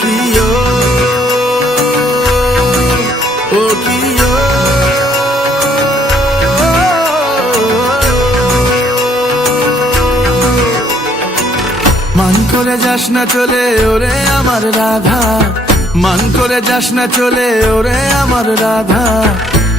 কি ও করে যাস না চলে ওরে আমার রাধা। মান করে যাস না চলে ওরে আমার রাধা।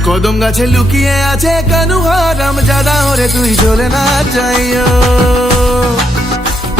কদম গাছে লুকিয়ে আছে কানু হারাম জাদা ওরে তুই চলে না যাইও,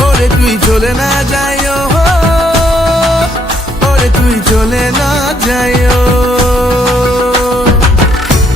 ওরে তুই চলে না যাইও। ওরে তুই চলে না যাইও।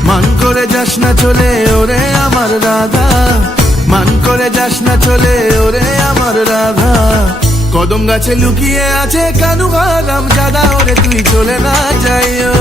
মান করে যাস না চলে ওরে আমার রাধা। মান করে যাস না চলে ওরে আমার রাধা। কদম গাছে লুকিয়ে আছে কানু হারাম দাদা ওরে তুই চলে না যাইও।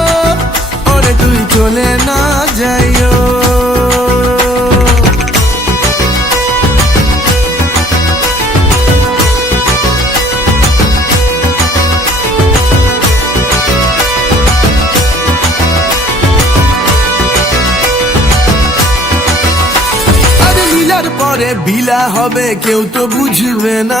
আরে লীলার পরে বিলা হবে, কেউ তো বুঝবে না।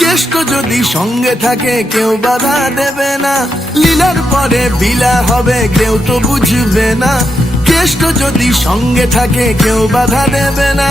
কেষ্ট যদি সঙ্গে থাকে, কেউ বাধা দেবে না। লীলার পরে বিলা হবে, কেউ তো বুঝবে না। কেষ্ট যদি সঙ্গে থাকে, কেউ বাধা দেবে না।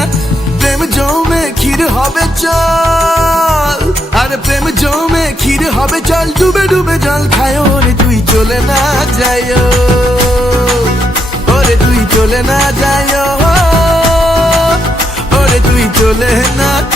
প্রেম জমে ক্ষীর হবে চল, আর প্রেম জমে ক্ষীর হবে চল, ডুবে ডুবে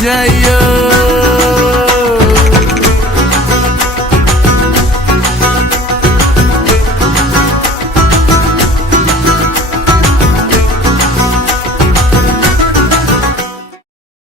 যাইও